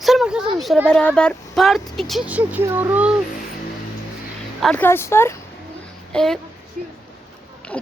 Selam arkadaşlar bu sıra beraber part 2 çekiyoruz. Arkadaşlar e,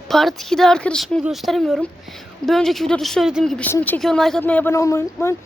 part 2'de arkadaşımı gösteremiyorum. Bir önceki videoda söylediğim gibi şimdi çekiyorum like atmayı abone olmayı unutmayın.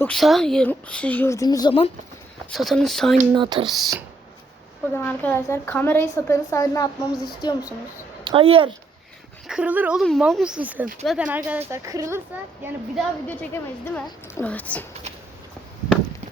Yoksa siz gördüğünüz zaman satanın sahibini atarız. Bakın arkadaşlar kamerayı satarı haline atmamızı istiyor musunuz? Hayır. Kırılır oğlum mal mısın sen? Zaten arkadaşlar kırılırsa yani bir daha video çekemeyiz değil mi? Evet.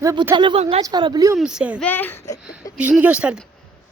Ve bu telefon kaç para biliyor musun sen? Ve Yüzünü gösterdim.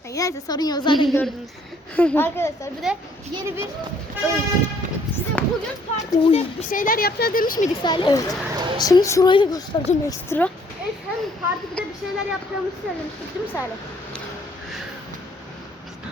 neyse sorun yok zaten gördünüz. arkadaşlar bir de yeni bir oyun. Size bugün part 2'de bir şeyler yapacağız demiş miydik Salih? Evet. Şimdi şurayı da göstereceğim ekstra. Evet hem part 2'de bir şeyler yapacağımızı söylemiştik değil mi Salih?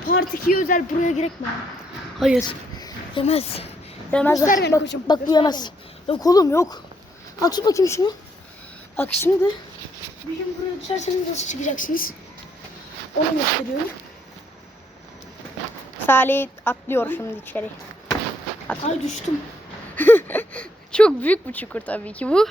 Part 2'ye özel buraya gerek mi? Hayır. Yemez. Yemez. Göster bak, beni bak, koçum, Bak bu göster yemez. Yok oğlum yok. Al tut bakayım şunu. Bak şimdi bir gün buraya düşerseniz nasıl çıkacaksınız? Onu gösteriyorum. Salih atlıyor şimdi içeri. Ay düştüm. Çok büyük bir çukur tabii ki bu.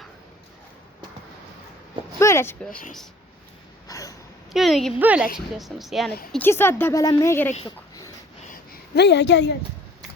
Böyle çıkıyorsunuz. Gördüğünüz gibi böyle çıkıyorsunuz. Yani iki saat debelenmeye gerek yok. Ve ya gel gel.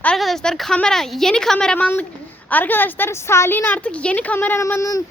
Arkadaşlar kamera yeni kameramanlık arkadaşlar Salih'in artık yeni kameramanın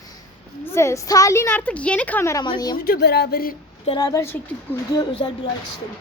Se- Salih'in artık yeni Ve bu kameramanıyım. video beraber beraber çektik bu video özel bir istedim.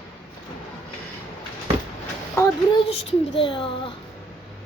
Aa buraya düştüm bir de ya.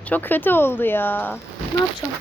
Çok kötü oldu ya. Ne yapacağım?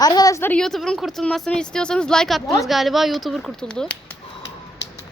Arkadaşlar YouTuber'ın kurtulmasını istiyorsanız like attınız galiba. YouTuber kurtuldu.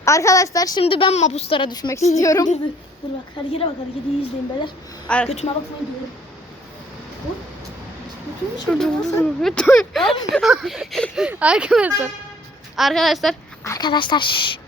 Arkadaşlar şimdi ben mapuslara düşmek Dur, istiyorum. Dur, dur, dur bak harekete bak hareketi izleyin beyler. Ar- Götüme bakmayın diyorum. Arkadaşlar. Arkadaşlar. Arkadaşlar şş.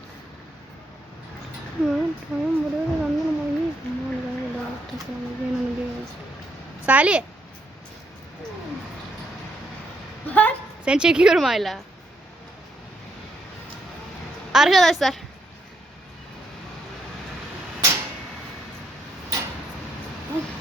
Salih. Seni çekiyorum hala. Arkadaşlar.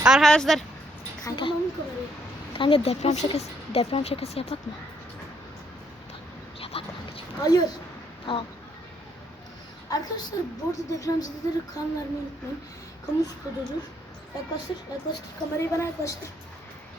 Arkadaşlar. Kanka? Kanka deprem şakası, deprem şakası yapak mı? Yapak mı? Hayır. Tamam. Arkadaşlar bu arada depremzedelere kan vermeyi unutmayın. Kamu spotodur. Yaklaştır, yaklaştır. Kamerayı bana yaklaştır.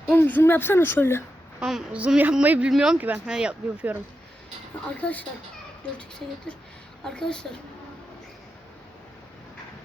Oğlum zoom yapsana şöyle. Tamam, zoom yapmayı bilmiyorum ki ben. He, yap, yapıyorum. Arkadaşlar, Vortex'e getir. Arkadaşlar,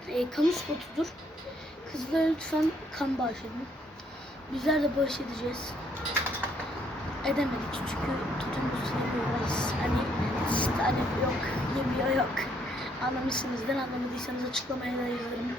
e, kamu spotudur. Kızlara lütfen kan bağışlayın. Bizler de bağış edeceğiz. Edemedik çünkü tutumumuz yapıyoruz. Hani hani yok, yemiyor yok. Anlamışsınızdır, anlamadıysanız açıklamaya da yazarım.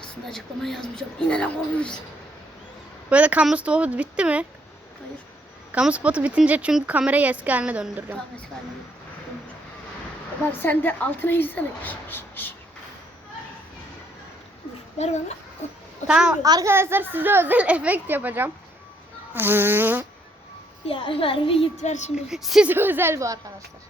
Aslında açıklamaya yazmayacağım. İnanın olmuş. Bu arada kamu spotu bitti mi? Hayır. Kamu spotu bitince çünkü kamerayı eski haline döndüreceğim. Tamam, eski haline. Bak sen de altına izlesene. Dur, ver bana. Tamam arkadaşlar size özel efekt yapacağım. Ya ver ve git ver şimdi. Size özel bu arkadaşlar.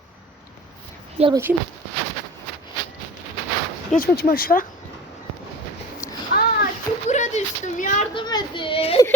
Gel bakayım. Geç bakayım aşağı. Aa çukura düştüm yardım edin.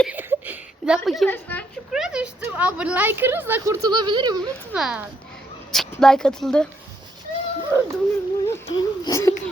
Yap bakayım. Arkadaşlar çukura düştüm. Abi like'ınızla kurtulabilirim lütfen. Like atıldı.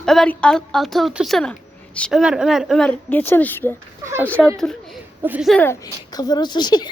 Ömer alta otursana. Şş, Ömer Ömer Ömer geçsene şuraya. Aşağı otur. Otursana. Kafana su şey.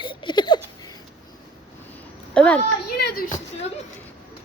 Ömer Aa yine düştüm.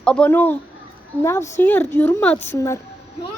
abone ol. Ne yapsın yer yorum mu atsınlar? Yorum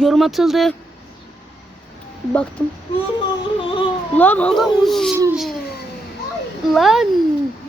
Yorum atıldı. Baktım. Lan adam şişmiş. Lan.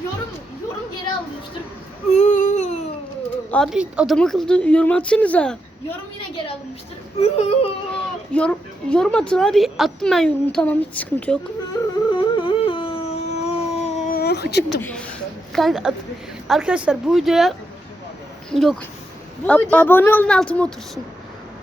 Yorum, yorum geri alınmıştır. Abi adam akıllı yorum atsanıza. Yorum yine geri alınmıştır. Yorum, yorum atın abi. Attım ben yorumu tamam hiç sıkıntı yok. Çıktım. Kanka at- arkadaşlar bu videoya yok. Bu A- video- abone olun altıma otursun.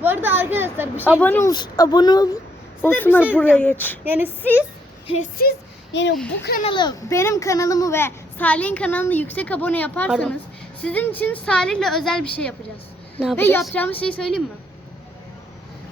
Bu arada arkadaşlar bir şey Abone diyeceğim. ol, abone ol. bir Olsunlar şey buraya diyeceğim. geç. Yani siz siz yani bu kanalı benim kanalımı ve Salih'in kanalını yüksek abone yaparsanız Pardon. sizin için Salih'le özel bir şey yapacağız. Ne Ve yapacağız? yapacağımız şeyi söyleyeyim mi?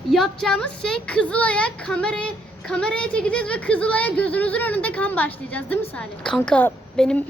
Yapacağımız şey Kızılay'a kamerayı kameraya çekeceğiz ve Kızılay'a gözünüzün önünde kan başlayacağız değil mi Salih? Kanka benim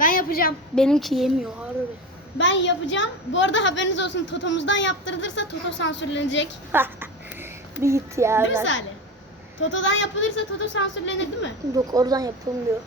Ben yapacağım. benimki yemiyor harbi. Ben yapacağım. Bu arada haberiniz olsun Toto'muzdan yaptırılırsa Toto sansürlenecek. bir git ya. Değil mi ben- Salih? Toto'dan yapılırsa Toto sansürlenir değil mi? Yok oradan yapılmıyor.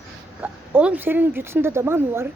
Oğlum senin götünde damar mı var?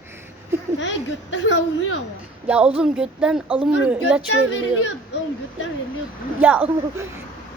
He götten alınıyor mu? Ya oğlum götten alınmıyor. ilaç götten veriliyor. veriliyor. Oğlum götten veriliyor. Ya oğlum.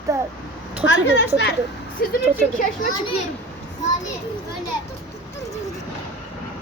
Da, Toto'da, Arkadaşlar Toto'da. sizin için Toto'da. keşfe çıkıyorum. Salih böyle.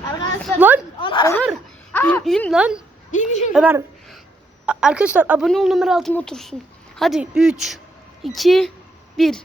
Arkadaşlar Lan Ömer in, in lan. İn. Ömer. Arkadaşlar abone ol numara altıma otursun. Hadi 3 2 1.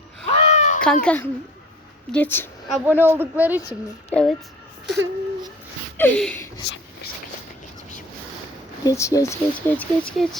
Kanka geç. Abone oldukları için mi? Evet. geç geç geç geç geç geç.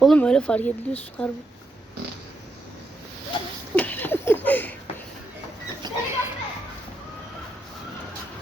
Oğlum öyle fark ediliyorsun harbi.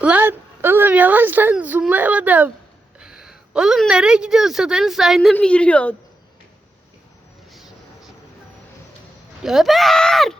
lan oğlum yavaş lan zoomlayamadım. Oğlum nereye gidiyorsun? Satanın sahine mi giriyorsun? Ömer!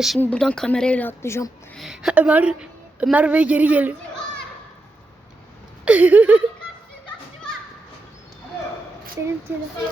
Aga şimdi buradan kamerayla atlayacağım. Ömer Ömer Bey geri geliyor. Benim telefon.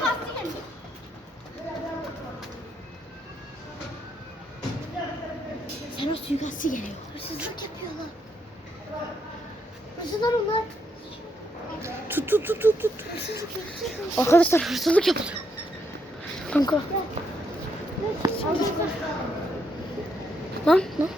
Sen o suikastçı geliyor. Hırsızlık yapıyorlar. Hırsızlar onlar. Tut tut tut tut tut. Hırsızlık yapıyorlar. Arkadaşlar hırsızlık yapılıyor. Kanka. Lan lan.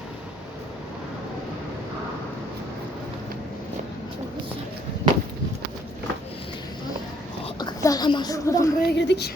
Gel hemen şuradan buraya girdik.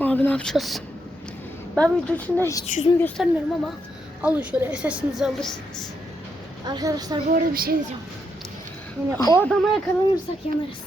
Abi ne yapacağız? Ben video içinde hiç yüzümü göstermiyorum ama alın şöyle SS'inizi alırsınız. Arkadaşlar bu arada bir şey diyeceğim. Yani o adama yakalanırsak yanarız.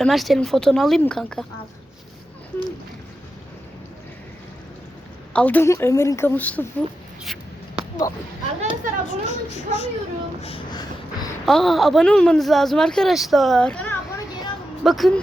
Ömer senin fotonu alayım mı kanka? Al. Aldım Ömer'in kamuslu bu. Arkadaşlar abone olun çıkamıyorum. Aa abone olmanız lazım arkadaşlar. Sana abone geri alın. Bakın.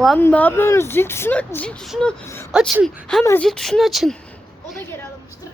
Lan ne yapıyorsunuz? Zil tuşunu, zil tuşunu açın. Hemen zil tuşunu açın. O da geri alınmıştır.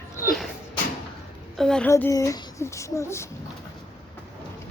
Ömer hadi. Zil tuşunu aç.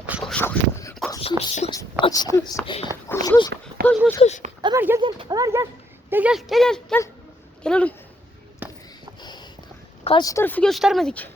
Koş koş koş. Koş zil tuşunu aç. Açtınız. Koş koş. Koş koş koş. Ömer gel gel. Ömer gel. Gel gel gel gel. Gel, gel oğlum. Karşı tarafı göstermedik.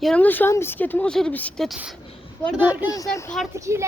Yanımda şu an bisikletim olsaydı bisiklet. Bu arada arkadaşlar Part 2 ile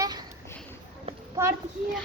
Part 2 ile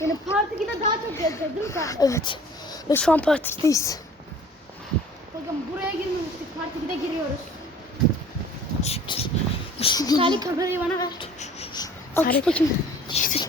yani Part 2'de daha çok gezeceğiz değil mi sen? Evet. Ve şu an partikteyiz. Bakın buraya girmemiştik. Part 2'de giriyoruz. Salih kamerayı bana ver. Al tut bakayım. Değiştir.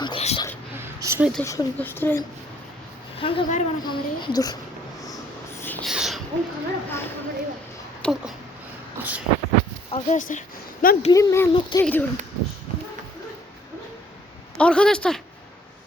Arkadaşlar. Şurayı da şöyle gösterelim. Kanka ver bana kamerayı. Dur. Al. Arkadaşlar ben bilinmeyen noktaya gidiyorum. Arkadaşlar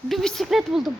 bir bisiklet buldum.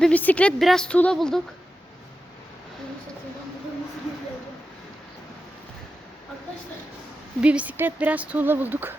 Bir bisiklet biraz tuğla bulduk. Bir bisiklet biraz tuğla bulduk.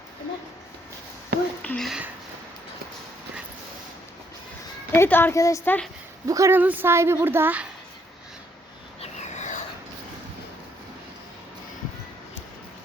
Evet arkadaşlar bu kanalın sahibi burada.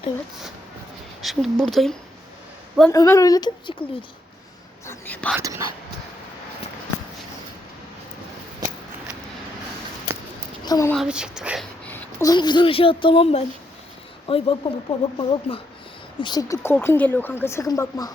Evet. Şimdi buradayım. Lan Ömer öyle de mi çıkılıyordu? Lan niye bağırdım lan? Tamam abi çıktık. Oğlum buradan aşağı atlamam ben. Ay bakma bakma bakma bakma. Yükseklik korkun geliyor kanka sakın bakma.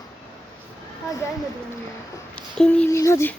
Ha gelmedi benim ya. İn in in hadi.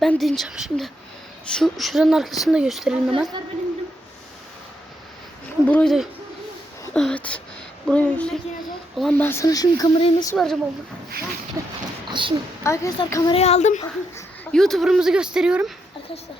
Ben de ineceğim şimdi. Şu şuranın arkasını da gösterelim hemen. Burayı da... Evet. Burayı göster. Ulan ben sana şimdi kamerayı nasıl vereceğim oğlum? Şunu. Arkadaşlar kamerayı aldım. YouTuber'ımızı gösteriyorum. Arkadaşlar.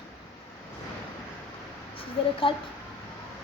Sizlere kalp.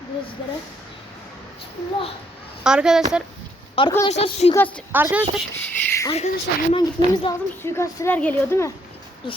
Sizlere. Bismillah. Arkadaşlar Arkadaşlar suikast Arkadaşlar Arkadaşlar hemen gitmemiz lazım. Suikastçiler geliyor değil mi? Dur.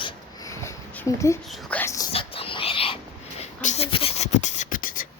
Şimdi suikastçı saklanma yeri.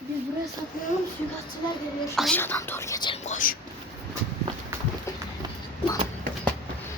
Biz buraya saklayalım suikastçılar geliyor. Aşağıdan doğru geçelim koş. Lan.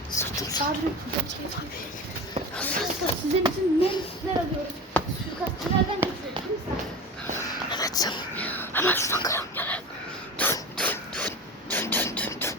Sırtım sağdım. Arkadaşlar sizin için ne riskler alıyoruz. Suikastçılardan geçiyoruz değil mi sen? Evet. Hemen şuradan kayalım gel. Dur dur dur. Dur dur dur dur.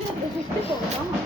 Biraz efektif oldu ama.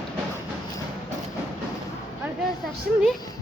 Arkadaşlar şimdi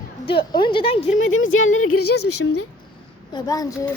gireceğiz mi şimdi? Ya bence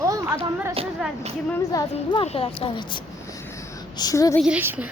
Oğlum adamlara söz verdik. Girmemiz lazım değil mi arkadaşlar? evet. Şurada girek mi?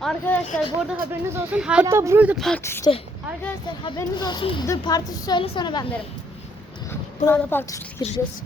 Arkadaşlar bu arada haberiniz olsun. Hala Hatta burada part 3'te. Arkadaşlar haberiniz olsun. Dur parti söyle sonra ben derim. Burada part 3'te gireceğiz.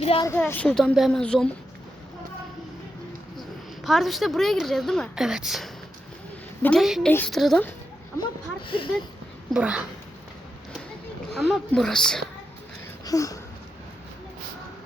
Bir de arkadaşlar Şuradan bir hemen zoom. part 3'te buraya gireceğiz değil mi? Evet. Bir Ama de şimdi- ekstradan Ama part 1'de bura. ama Burası.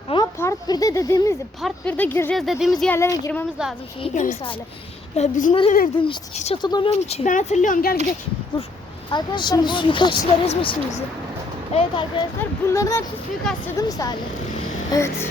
ama part 1'de dediğimiz part 1'de gireceğiz dediğimiz yerlere girmemiz lazım şimdi Evet. Salih? Ya biz nerelere demiştik hiç hatırlamıyorum ki. Ben hatırlıyorum gel gidelim. Dur. Arkadaşlar Şimdi bu, suikastçılar ezmesin bizi. evet arkadaşlar bunların hepsi suikastçı değil mi Salih? Evet.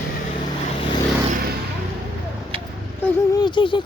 Gel gel gel gel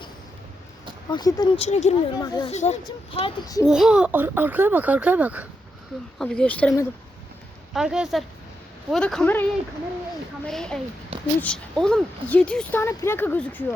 gel. Marketlerin içine girmiyorum arkadaşlar. Sizin için part 2 Oha ar- arkaya bak arkaya bak. Abi gösteremedim. Arkadaşlar bu arada kamerayı eğ, kamerayı eğ, kamerayı eğ. Hiç. Oğlum 700 tane plaka gözüküyor.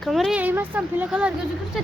Kamerayı eğmezsen plakalar gözükürse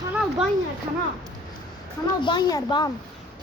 kanal ban yer kanal. Kanal ban yer ban.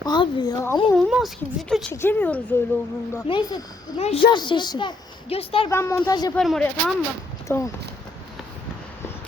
Abi ya ama olmaz ki video çekemiyoruz öyle olduğunda. Neyse neyse sesin. göster. Göster ben montaj yaparım oraya tamam mı? Tamam.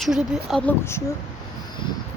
Şurada bir abla koşuyor.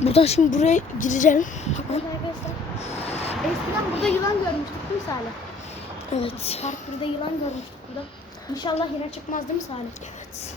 Buradan şimdi buraya gireceğim. Evet arkadaşlar. Eskiden burada yılan görmüştük değil mi Salih? Evet. Part 1'de yılan görmüştük burada. İnşallah yine çıkmaz değil mi Salih? Evet.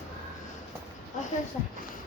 Arkadaşlar.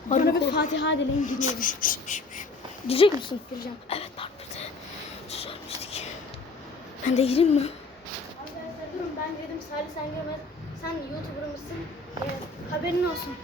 Bana bir Fatiha dileyin gidiyorum. Girecek misin? Gireceğim. Evet partide. Söz vermiştik. Ben de gireyim mi? Arkadaşlar durun ben dedim Salih sen görmez. Sen YouTuber mısın? Ee, haberin olsun.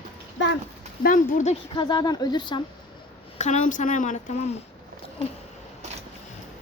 Ben ben buradaki kazadan ölürsem kanalım sana emanet tamam mı?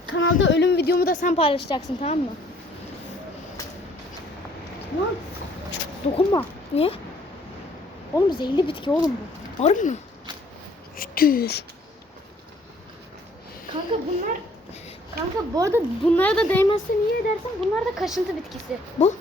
Kanalda ölüm videomu da sen paylaşacaksın tamam mı? Lan dokunma. Niye? Oğlum zehirli bitki oğlum bu. Var mı? Şükür. Kanka bunlar Kanka bu arada bunlara da değmezse niye edersen bunlar da kaşıntı bitkisi. Bu?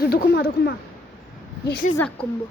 Dur dokunma dokunma. Yeşil zakkum bu.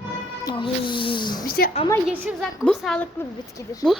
Bir şey ama yeşil zakkum sağlıklı bir bitkidir. Bu?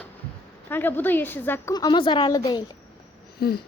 Kanka bu da yeşil zakkum ama zararlı değil. Hı.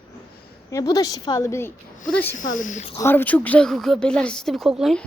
Yani bu da şifalı bir bu da şifalı bir bitki. Harbi çok güzel kokuyor. Beyler siz de bir koklayın.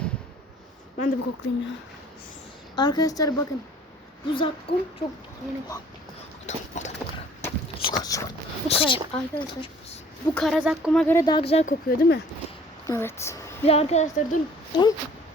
Ben de bir koklayayım ya. Arkadaşlar bakın. Bu zakkum çok yeni. Adam adam. Su kaç su kaç. Bu kara, arkadaşlar. Bu kara zakkuma göre daha güzel kokuyor değil mi? Evet. Bir de arkadaşlar dur.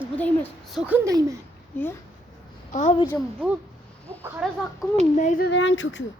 Bu değmez. Sakın değme. Niye? Abicim bu bu kara zakkumun meyve veren kökü.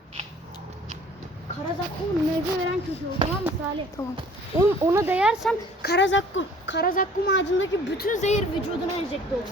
Kara zakkumun meyve veren kökü o tamam mı Salih? Tamam. Oğlum ona değersen kara zakkum, kara zakkum ağacındaki bütün zehir vücuduna enjekte olur.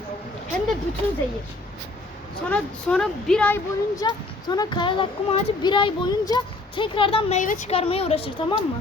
Hem de bütün zehir. Sonra sonra bir ay boyunca sonra kara zakkum ağacı bir ay boyunca tekrardan meyve çıkarmaya uğraşır tamam mı?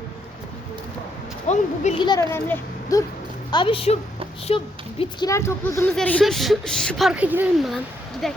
Oğlum bu bilgiler önemli. Dur. Abi şu şu bitkiler topladığımız yere Şu, gidelim. şu, şu parka gidelim mi lan? Gidelim.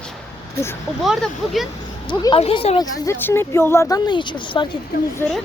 Dur. O bu arada bugün bugün Arkadaşlar bak sizler için hep yollardan da geçiyoruz fark ettiğiniz üzere.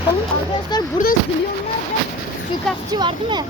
Bakalım. arkadaşlar burada milyonlarca suikastçı var değil mi?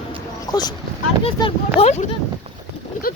Koş. Arkadaşlar bu arada Var. burada burada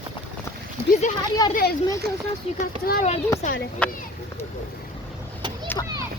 bizi her yerde ezmeye çalışan suikastçılar var değil mi Salih?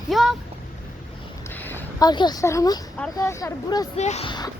Yok. Arkadaşlar hemen. Arkadaşlar burası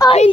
Ay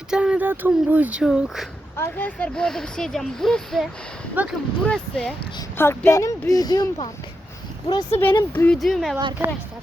bir tane daha tombucuk. Arkadaşlar bu arada bir şey diyeceğim. Burası bakın burası Parkta. benim büyüdüğüm park. Burası benim büyüdüğüm ev arkadaşlar.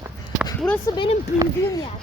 Burası benim büyüdüğüm yer.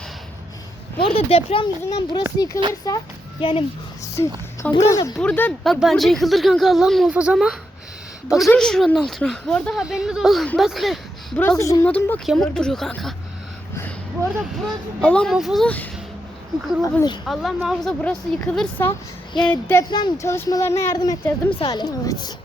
Bu arada deprem yüzünden burası yıkılırsa yani Kanka. burada burada Bak bence yıkılır kanka Allah muhafaza ama. Baksana şuranın altına. bu arada haberiniz Bak olsun. bak. Burası, da- Bak burası zoomladım bak yamuk duruyor kanka. Bu arada burası Allah deprem- muhafaza yıkılabilir. Allah muhafaza burası yıkılırsa yani deprem çalışmalarına yardım edeceğiz değil mi Salih? Evet.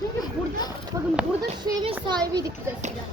Çünkü burada bakın burada şu evin sahibiydik biz eskiden.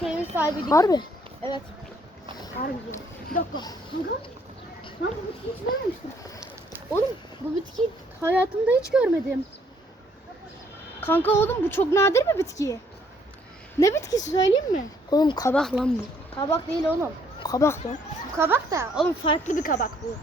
Şu evin sahibiydik. Harbi. Evet. Harbi. Bir dakika. Kanka. Lan bu bitkiyi hiç görmemiştim. Oğlum bu bitkiyi hayatımda hiç görmedim. Kanka oğlum bu çok nadir bir bitki. Ne bitkisi söyleyeyim mi? Oğlum kabak lan bu. Kabak değil oğlum. Kabak lan. Bu kabak da oğlum farklı bir kabak bu.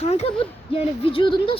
Kanka bu yani vücudunda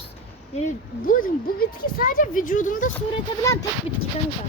yani bu, bu bitki sadece vücudunda su üretebilen tek bitki kanka.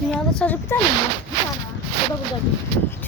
Dünyada sadece bir tane mi? var? Bir tane var. O da burada.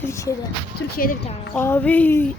Türkiye'de. Türkiye'de bir tane var. Abi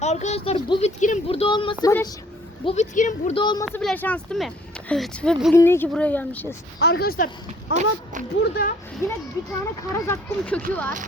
Arkadaşlar bu bitkinin burada olması bile bu bitkinin burada olması bile şans değil mi? Evet ve bugün iyi ki buraya gelmişiz. Arkadaşlar ama burada yine bir tane kara zakkum kökü var.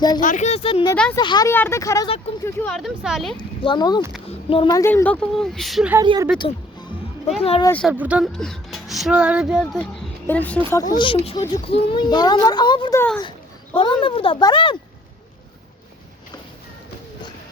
Gel gel. Arkadaşlar nedense her yerde kara zakkum kökü var değil mi Salih? Lan oğlum normal değil mi? Bak bak bak bir sürü her yer beton. Bakın arkadaşlar buradan şuralarda bir yerde benim sınıf arkadaşım. çocukluğumun yeri. Baran var. Aa burada. Baran da burada. Baran.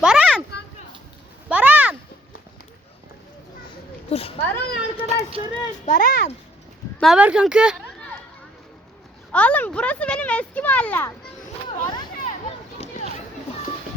Baran! Baran! Dur. Baran arkadaşları. Baran! Ne haber kanka? Oğlum burası benim eski mahallem.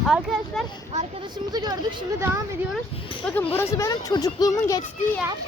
Arkadaşlar arkadaşımızı gördük şimdi devam ediyoruz. Bakın burası benim çocukluğumun geçtiği yer.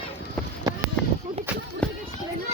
Çocukluk burada geçti benim.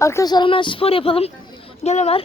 Arkadaşlar hemen spor yapalım. Gel Ömer.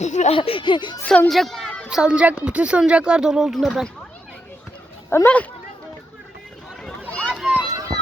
salıncak, salıncak, bütün salıncaklar dolu olduğunda ben. Ömer.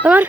Ömer.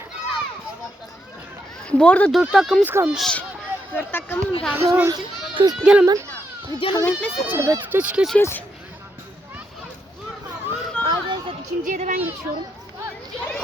Bu arada 4 dakikamız kalmış. 4 dakikamız mı kalmış ne için? Kız gel hemen. Videonun bitmesi için. Evet geç geç geç. Arkadaşlar ikinciye de ben geçiyorum.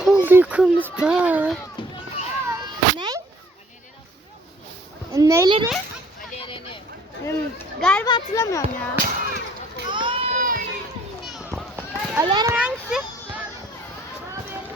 Oldu yıkılmış var. Ne? Neyleri? Hmm, galiba hatırlamıyorum ya. Alarm hangisi?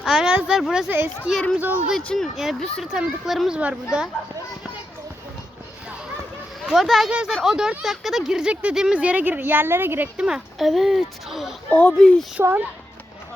Arkadaşlar burası eski yerimiz olduğu için yani bir sürü tanıdıklarımız var burada. Bu arada arkadaşlar o 4 dakikada girecek dediğimiz yere gir, yerlere girek değil mi? Evet. Abi şu an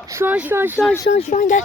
şu an şu an şu an şu an şu an gel.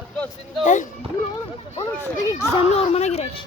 Gel. Dur oğlum. Oğlum şuradaki gizemli ormana girek.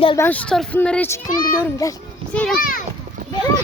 Gel ben şu tarafın nereye çıktığını biliyorum gel. Selam.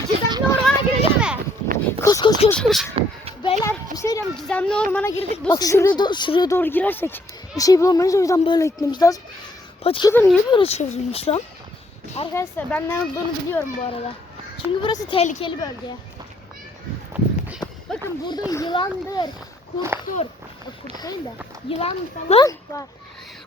Gizemli ormana girelim mi? Koş koş koş koş. Beyler bir şey diyeceğim gizemli ormana girdik. Bu Bak sizin şuraya, için. do- şuraya doğru girersek bir şey bulamayız o yüzden böyle gitmemiz lazım. Patikalar niye böyle çevrilmiş lan? Arkadaşlar ben ne olduğunu biliyorum bu arada. Çünkü burası tehlikeli bölge. Bakın burada yılandır, kurttur. O kurt değil de yılan falan Lan! var.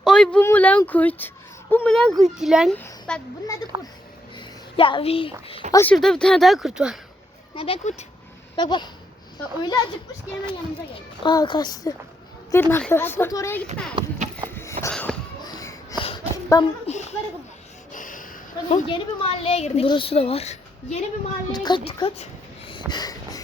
Oy bu mu lan kurt? Bu mu lan kurt lan? Bak bunun adı kurt. Ya bir... Bak şurada bir tane daha kurt var. Ne be kurt? Bak bak. Bak öyle acıkmış ki hemen yanımıza geldi. Aa kastı. Gelin arkadaşlar. kurt oraya gitme. Ben Kurtları. Bakın yeni bir mahalleye girdik. burası da var. Yeni bir mahalleye Dikkat girdik. dikkat.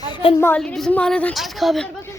Arkadaşlar, Yani mahalle, yeni bizim mahalleden çıktık abi. Arkadaşlar bakın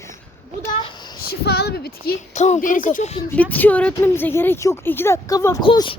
bu da şifalı bir bitki. Tamam Derisi kanka. çok yumuşak. Bitki öğretmemize gerek yok. İki dakika var koş.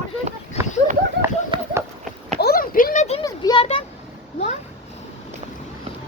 Arkadaşlar dur dur dur dur dur. dur. Oğlum bilmediğimiz bir yerden lan.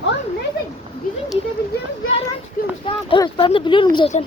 Oğlum neyse bizim gidebileceğimiz bir yerden çıkıyormuş tamam. Evet ben de biliyorum zaten.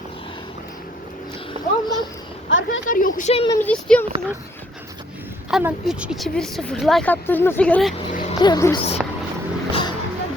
Oğlum bak arkadaşlar yokuşa inmemizi istiyor musunuz? Hemen 3, 2, 1, 0 like attığınıza göre geliriz.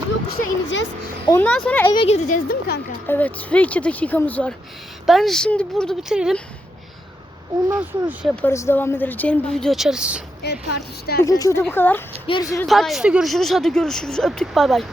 Bu yokuşa ineceğiz. Ondan sonra eve gideceğiz değil mi kanka? Evet ve 2 dakikamız var. Bence şimdi burada bitirelim. Ondan sonra şey yaparız devam ederiz. Yeni bir video açarız. Evet part 3'te Bugünkü video bu kadar. Görüşürüz. Part bay 3'te bay. görüşürüz. Hadi görüşürüz. Öptük bay bay.